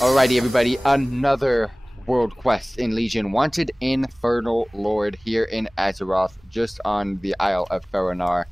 Alrighty, everybody, another world quest in Legion. Wanted Infernal Lord here in Azeroth, just on the Isle of Faronaar.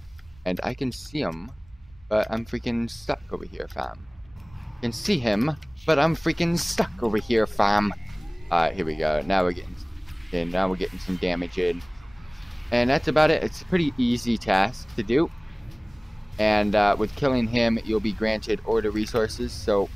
And I can see him, but I'm freaking stuck over here, fam. I can see him, but I'm freaking stuck over here, fam. Alright, here we go. Now we're getting in. Now we're getting some damage in. And that's about it. It's a pretty easy task to do. And uh, with killing him, you'll be granted order resources. So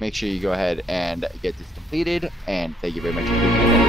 make sure you go ahead and get this completed. And thank you very much